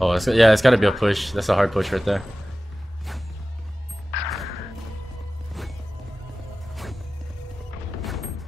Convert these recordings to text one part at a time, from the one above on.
Oh, it's, yeah, it's gotta be a push. That's a hard push right there.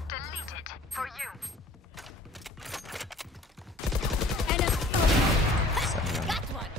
Deleted for you. Got one.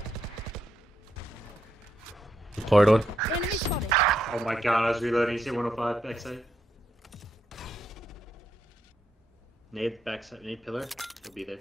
Portal. Oh my god, I was reloading. See 105 backside. Nade backside, nade pillar. He'll be there.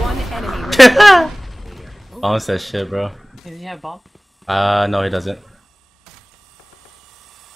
One enemy remaining. Bounce that shit, bro. Does he have bomb? Uh, no, he doesn't.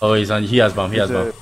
Oh, he's on. He has bomb. He has bomb.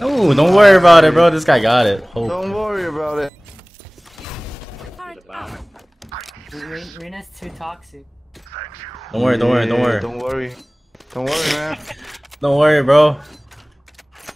Oh, don't worry about it, bro. This guy got it. Oh. Don't worry about it. Wow. Re- Reyna's too toxic. Don't worry, don't worry, don't worry. Don't worry. Don't worry, man. Don't worry, bro.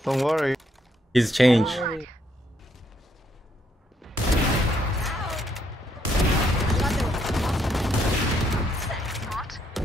Don't worry. He's changed. Worry.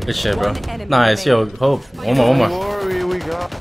Good shit, bro. Nice, yo, hope. One more, one more. worry, got.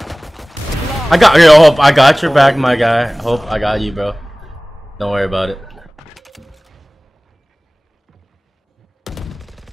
I got, yo, hope. I got your back, my guy. Hope I got you, bro. Don't worry about it.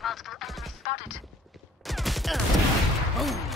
Multiple enemies spotted. This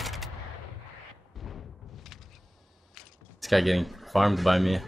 guy getting farmed by me.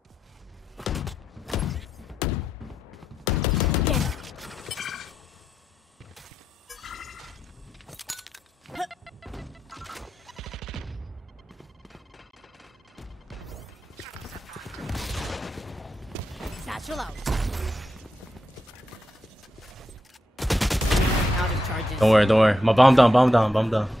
Don't worry, don't worry. My bomb down, bomb down, bomb down.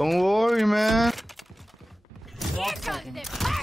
Don't worry, man.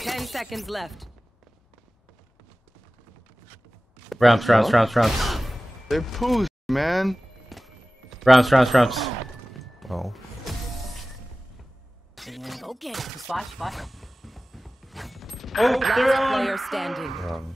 Ten seconds left. Ramps, ramps, ramps, ramps. They poos, man. Ramps, ramps, ramps. Oh. Okay. get it. Just flash, flash. Oh, they're Last on! player standing. Um,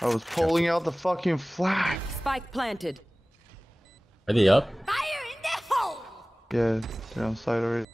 I was pulling out the fucking flag. Spike planted. Are they up? Fire in the hole. Yeah, they're on side already.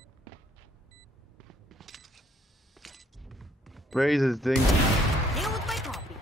Raze his thing. Deal with my copy.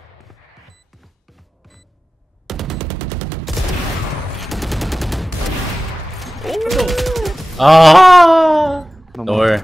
Ah! No Don't worry.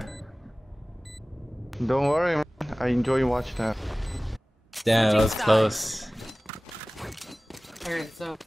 Don't worry, man. I enjoy watching that. Damn, that was close. Alright, so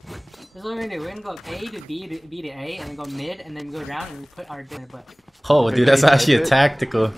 this is what we're gonna do. We're gonna go A to B to B to A, and then go mid, and then go around, and we put our dinner butt. Oh, dude, that's actually a tactical.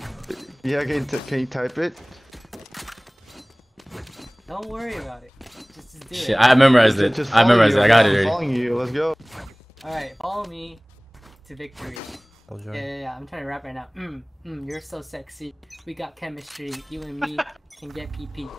Yeah, can you, t- can you type it? Don't worry about it. Just, just do Shit, it. I memorized it. Just I memorized you, it. I got it I'm already. following you. Let's go. Alright, follow me to victory. I'll. Yeah, yeah, yeah. I'm trying to rap right now. Mm, mm, you're so sexy. We got chemistry. You and me can get PP.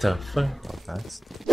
The fuck? Oh, that's Spike planted.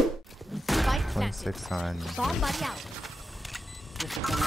26 times. Bomb buddy out. This is gonna-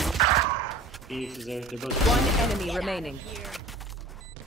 Phoenix is there. They're both. One enemy remaining.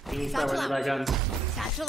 Phoenix got one of my guns. Satchel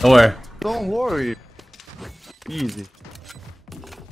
Don't worry. Don't worry. Easy.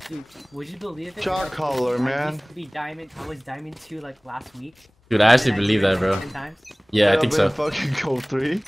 Dude, would you believe it? Shot Like, caller, I man. used to be diamond. I was diamond two like last week. Dude, I actually believe that, bro. Ten times. Yeah, I think so. Fucking go three.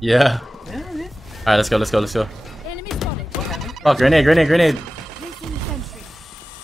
Yeah. Yeah, man. Alright, let's go, let's go, let's go. Enemy spotted. What happened? Oh, grenade, grenade, grenade. Placing sentry.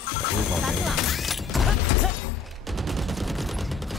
Who's on Satchel out.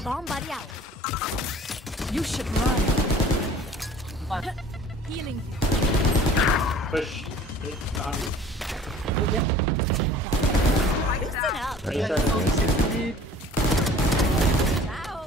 Bomb buddy out. You should run. Healing. Push. Hit, on. Listen up. Eight So seconds. sick, dude. Ow.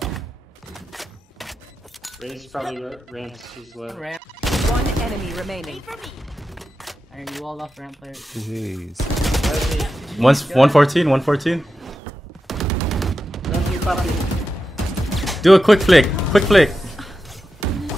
Raze probably ramps. She's low. Ramp. One enemy remaining. Wait for me. Alright, you all off ramp players. Jeez. One's 114, 114. Don't you puppy. Do a quick flick, quick flick.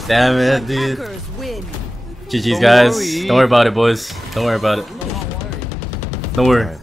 Damn it, dude. Attackers win. GG's, guys. Don't worry about it, boys. Don't worry about it. Don't worry.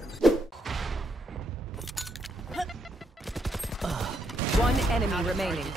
One enemy remaining.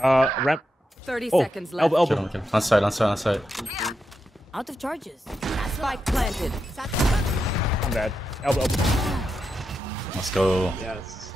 Uh, ramp. Thirty oh, seconds left. Elbow, elbow. On side, on side, on side. Out of charges. Spike planted. I'm bad. Elbow, elbow. Let's go. Yes.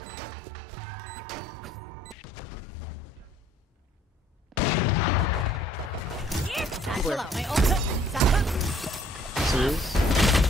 Serious?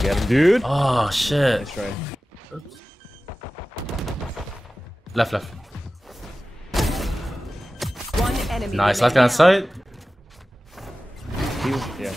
Get him, dude. Oh shit. Nice try. Left, left. One enemy Nice. Last remaining. guy on site. Yeah.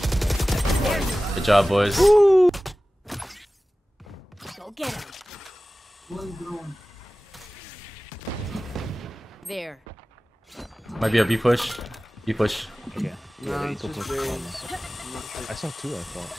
Good job, boys. Go get him. There. Might be a B push. B push. Okay. Yeah, Nah, they it's just one. I'm sure. I saw two, I thought.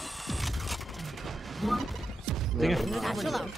Think it- Satchel out.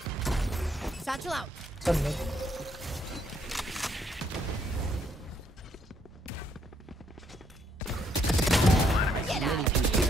Satchel out.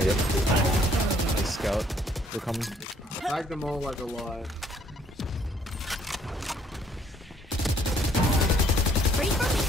Nice scout. They're coming. Tagged them all like alive. Ready for me.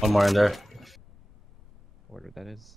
One more in there. Whatever that is.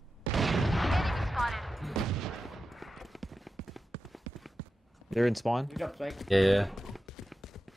They're in spawn. You got Spike. Yeah, yeah.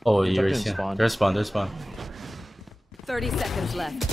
Oh, you're already in see. spawn. There's spawn, they're spawn. 30 seconds left.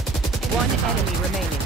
One enemy remaining.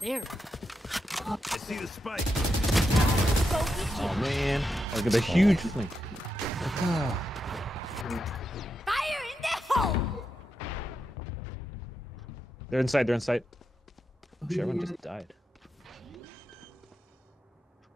There. Oh man. Look at the huge oh. flank. Fire in the hole. They're inside, they're inside. Oh shit, everyone just died.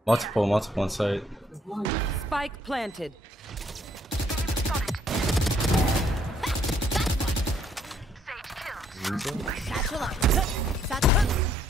Multiple, multiple on site. Spike planted. Satchel out. Satchel.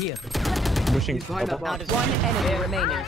Pushing. He's behind that elbow. box. One enemy remaining.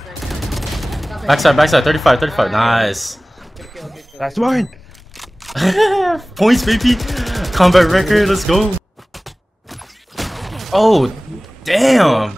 Backside, backside. 35, 35. Nice. That's mine! Points, baby. Combat record. Let's go. Oh, damn.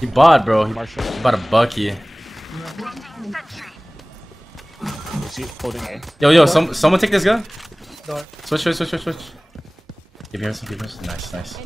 He bought, bro. He bought a bucky. Is he holding A? Yo, yo, some, someone take this gun. Switch, switch, switch, switch, switch. Give me yours, give me yours. Nice, nice.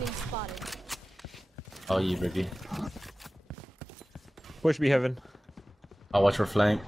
Enemy spotted. Oh, you, baby. Push me heaven. I'll watch for flank.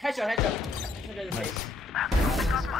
Headshot, headshot. Headshot in the.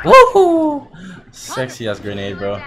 Woohoo! Sexy ass grenade, bro.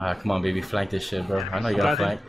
Ah, come on, baby. Flank this shit, bro. I know you gotta flank.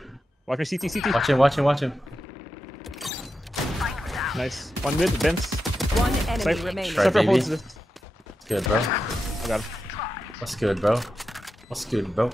Watch me, CT, CT. Watch him, watch him, watch him. Nice. One mid, Vince. One enemy Cypher- remaining. Try, baby. holds this. Good, bro. I got him. What's good, bro? What's good, bro?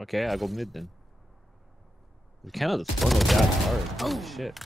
Okay, I go mid then. We cannot just funnel that hard. Oh shit.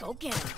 Go get him.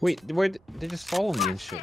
Wait, where d- they just follow me and shit.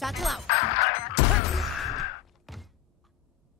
Satchel out.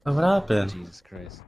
Oh, what happened? Jesus Christ.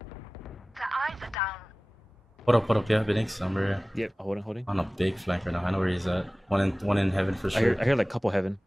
The eyes are down. What up, what up? Yeah, Benix. I'm here Yep, holding, holding. on a big flank right now. I know where he's at. One in, one in heaven for I hear, sure. I hear like a couple heaven.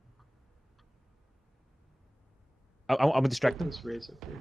I, I, I'm gonna distract them. Raze up here.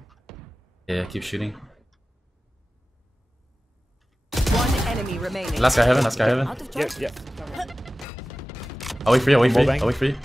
Yeah, keep shooting. One enemy remaining. Last guy heaven, last guy heaven. Out of Yep, charge. yep. I'll wait for you, I'll wait for you. I'll wait for you.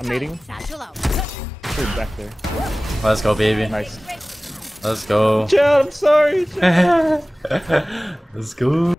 I'm nading. Satchel out. Shoot back there. Let's go, baby. Nice. Let's go. Chad, I'm sorry. Let's go.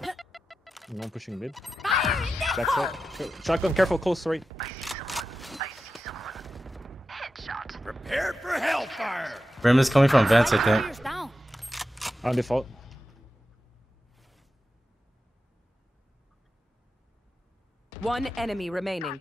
No one pushing mid. Back side. Shotgun, careful, close right. Prepared for hellfire. Brim is coming from vents, I think. On default. One enemy remaining.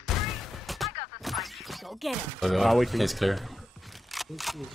Go get him. Go, go. I'll wait for you. Case clear.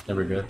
Never good.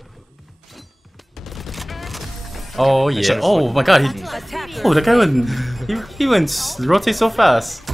Oh yeah. Oh my god. He, oh, the guy went. He, he went s- rotate so fast.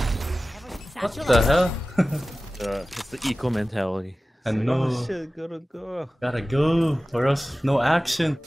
What the hell? Uh, it's the eco mentality. I know. shit, gotta go. Gotta go, or else no action.